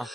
I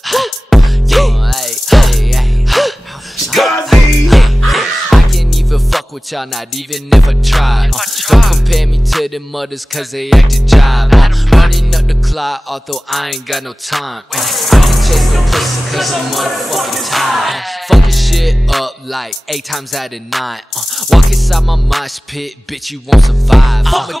can't even fuck with y'all, not even if I tried. Uh, don't compare me to them mothers, cause they acted jive. Uh, running up the clock, although I ain't got no time. Uh, I can chase no pussy, cause I'm motherfucking tired. Fucking shit up like eight times out of nine. Uh, walk inside my mosh pit, bitch, you won't survive. I'ma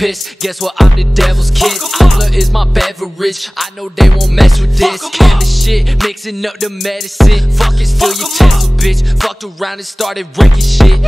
rest in piss. Guess what? I'm the devil's kid. Cola is my beverage. I know they won't mess with this. Can the shit, mixing up the medicine. Fuck it, steal your Tesla, bitch. Fucked around and started breaking shit.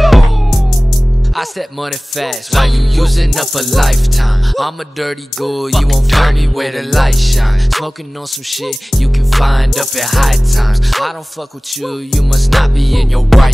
I step money fast while you using up a lifetime. I'm a dirty ghoul, you won't find me where the light shine. Smoking on some shit you can find up at high times. I don't fuck with you, you must not be in your right.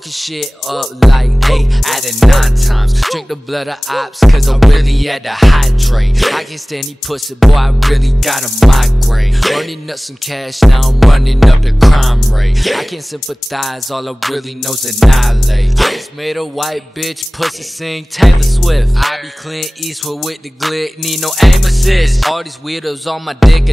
Fucking shit up like eight out of nine times. Drink the blood of ops, cause I'm really at the hydrate. I can't stand any pussy, boy, I really got a migraine. Running up some cash, now I'm running up the crime rate. I can't sympathize, all I really know's annihilate. I just made a white bitch pussy sing Taylor Swift. I be Clint Eastwood with the glick, need no aim assist. All these weirdos on my dick, I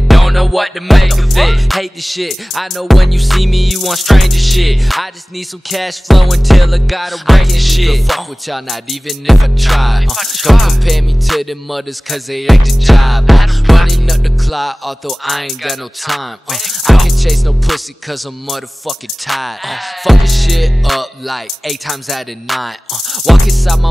don't know what to make of it. Hate the shit, I know when you see me, you want stranger shit. I just need some cash flow until I got a break and shit. Fuck with y'all, not even if I try. Uh, don't compare me to them mothers, cause they acted jive. Uh, running up the clock, although I ain't got no time. Uh, I can't chase no pussy, cause I'm motherfucking tired. Uh, fucking shit up like eight times out of nine. Uh, walk inside my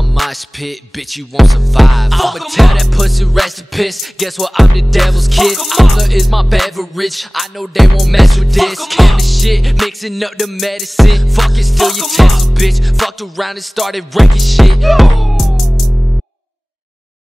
mosh pit, bitch, you won't survive. I'ma tell that pussy rest in piss. Guess what? I'm the devil's kid. Cola is my beverage. I know they won't mess with this. Can the shit, mixing up the medicine. Fuck it, steal your Tesla, bitch. Fucked around and started wrecking shit.